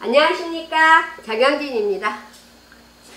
안녕하십니까? 장영진입니다.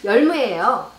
열무예요.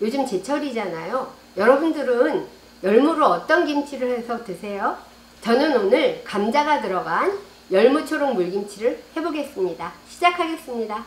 요즘 제철이잖아요. 여러분들은 열무를 어떤 김치를 해서 드세요? 저는 오늘 감자가 들어간 열무초록 물김치를 해보겠습니다. 시작하겠습니다.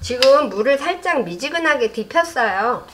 지금 물을 살짝 미지근하게 데폈어요.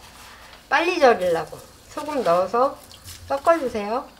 빨리 절이려고. 소금 넣어서 섞어주세요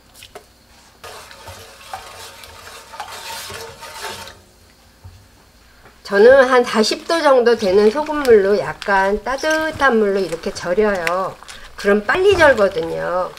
저는 한 40도 정도 되는 소금물로 약간 따뜻한 물로 이렇게 절여요. 그럼 빨리 절거든요.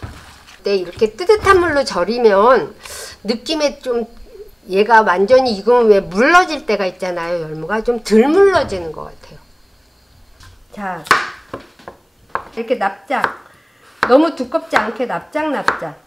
근데 이렇게 뜨뜻한 물로 절이면 느낌에 좀 얘가 완전히 익으면 왜 물러질 때가 있잖아요. 열무가 좀 덜 물러지는 것 같아요. 자, 이렇게 납작. 너무 두껍지 않게 납작납작.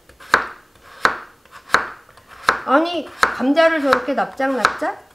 아니, 감자를 저렇게 납작납작?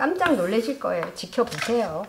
깜짝 놀라실 거예요. 지켜보세요.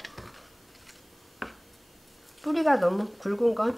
뿌리가 너무 굵은 건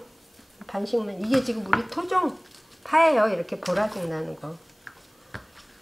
반씩만. 이게 지금 우리 토종 파예요. 이렇게 보라색 나는 거.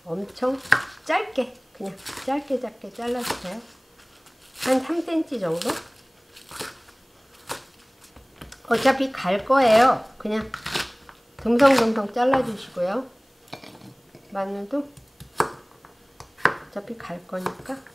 엄청 짧게 그냥 짧게 짧게 잘라주세요. 한 3cm 정도? 어차피 갈 거예요. 그냥 듬성듬성 잘라주시고요. 마늘도 어차피 갈 거니까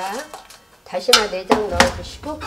자, 다시마 4장 넣어주시고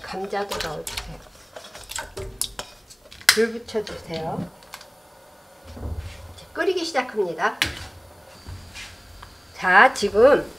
감자도 넣어주세요. 불 붙여주세요. 끓이기 시작합니다. 자, 지금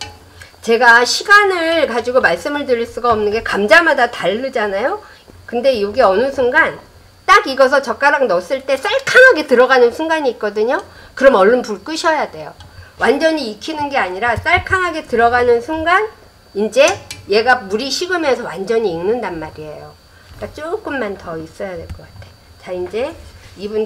제가 시간을 가지고 말씀을 드릴 수가 없는 게 감자마다 다르잖아요. 근데 이게 어느 순간 딱 익어서 젓가락 넣었을 때 쌀캉하게 들어가는 순간이 있거든요. 그럼 얼른 불 끄셔야 돼요. 완전히 익히는 게 아니라 쌀캉하게 들어가는 순간 이제 얘가 물이 식으면서 완전히 익는단 말이에요. 그러니까 조금만 더 있어야 될 것 같아. 자, 이제 2분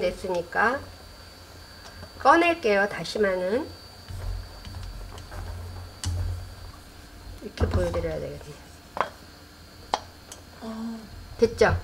됐으니까 꺼낼게요. 다시마는. 이렇게 보여드려야 되겠네. 됐죠?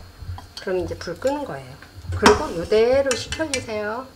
그럼 이제 불 끄는 거예요. 그리고 이대로 식혀주세요.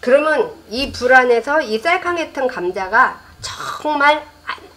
그러면 이 불 안에서 이 쌀캉했던 감자가 정말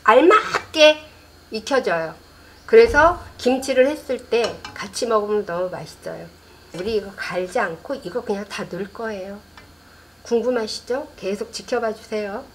알맞게 익혀져요. 그래서 김치를 했을 때 같이 먹으면 너무 맛있어요. 우리 이거 갈지 않고 이거 그냥 다 넣을 거예요. 궁금하시죠? 계속 지켜봐 주세요.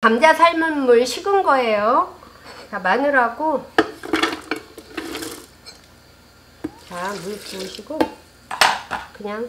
감자 삶은 물 식은 거예요. 자, 마늘하고 자, 물 부으시고 그냥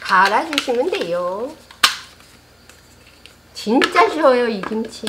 갈아주시면 돼요. 진짜 쉬워요 이 김치.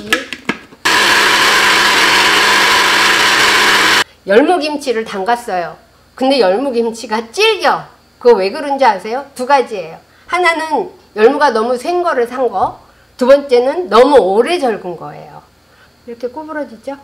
열무김치를 담갔어요. 근데 열무김치가 질겨. 그거 왜 그런지 아세요? 두 가지예요. 하나는 열무가 너무 센 거를 산 거. 두 번째는 너무 오래 절근 거예요. 이렇게 구부러지죠?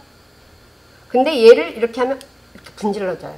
근데 얘를 이렇게 하면 이렇게 분질러져요.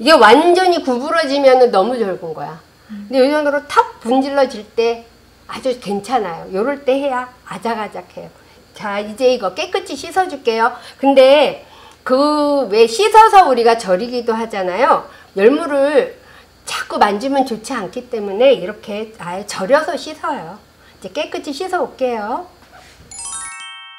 이게 완전히 구부러지면 너무 절근 거야. 근데 이 정도로 탁 분질러질 때 아주 괜찮아요. 요럴 때 해야 아작아작해요. 자, 이제 이거 깨끗이 씻어줄게요. 근데 그 왜 씻어서 우리가 절이기도 하잖아요. 열무를 자꾸 만지면 좋지 않기 때문에 이렇게 아예 절여서 씻어요. 이제 깨끗이 씻어 올게요.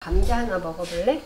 감자 하나 먹어볼래?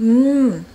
음,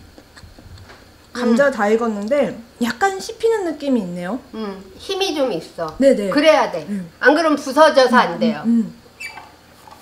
감자 다 익었는데 약간 씹히는 느낌이 있네요. 음, 힘이 좀 있어. 네네. 그래야 돼. 음. 안 그러면 부서져서 안 돼요. 음.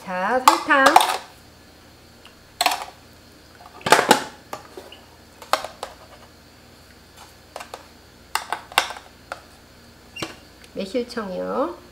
자, 설탕. 매실청이요.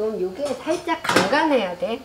좀 요게 살짝 간간해야 돼.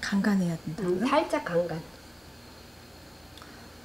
간간해야 된다고요? 음, 살짝 간간.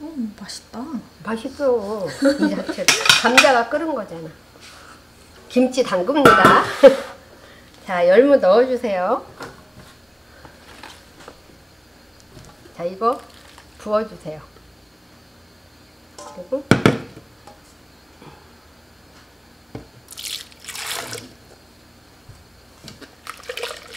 음, 맛있다. 맛있어. 이 자체로. 감자가 끓은 거잖아. 김치 담급니다. 자, 열무 넣어주세요. 자, 이거 부어주세요. 그리고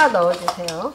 파 넣어주세요.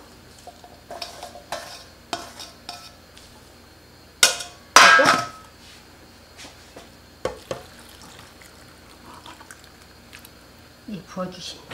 이 부어주시면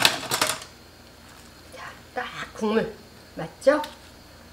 자, 딱 국물 맞죠?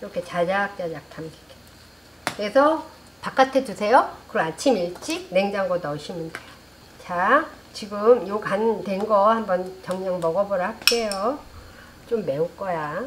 이렇게 자작자작 담기게. 그래서 바깥에 두세요. 그리고 아침 일찍 냉장고 넣으시면 돼요. 자, 지금 요 간 된 거 한번 정량 먹어보라 할게요. 좀 매울 거야.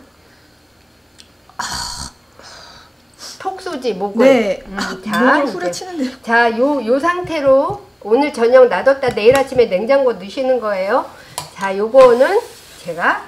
톡 쏘지 목을. 네. 음, 아, 자, 목을 이제. 후려치는데요. 자, 요, 요 상태로 오늘 저녁 놔뒀다 내일 아침에 냉장고 넣으시는 거예요. 자, 요거는 제가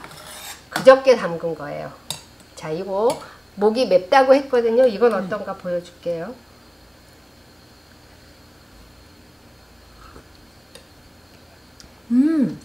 그저께 담근 거예요. 자, 이거 목이 맵다고 했거든요. 이건 어떤가 보여줄게요. 음,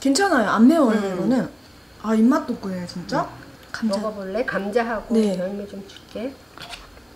괜찮아요. 안 매워요, 음. 이거는. 아, 입맛 돋고요, 진짜. 감자. 먹어볼래? 감자하고 네. 열매 좀 줄게.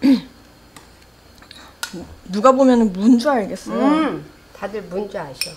누가 보면 문 줄 알겠어요. 음, 다들 뭔지 아셔.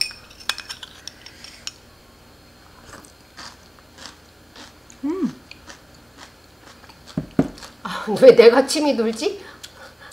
아, 왜 내가 침이 돌지?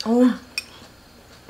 어우,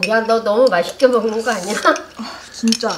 야, 너 너무 맛있게 먹는 거 아니야? 진짜.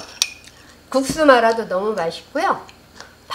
국수 말아도 너무 맛있고요.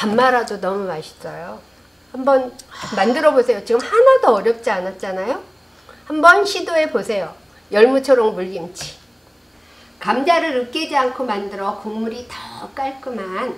밥 말아도 너무 맛있어요. 한번 만들어 보세요. 지금 하나도 어렵지 않았잖아요. 한번 시도해 보세요. 열무초록 물김치. 감자를 으깨지 않고 만들어 국물이 더 깔끔한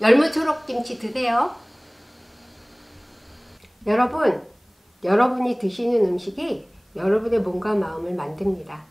열무초록 김치 드세요. 여러분, 여러분이 드시는 음식이 여러분의 몸과 마음을 만듭니다.